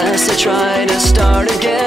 unless I try to start again.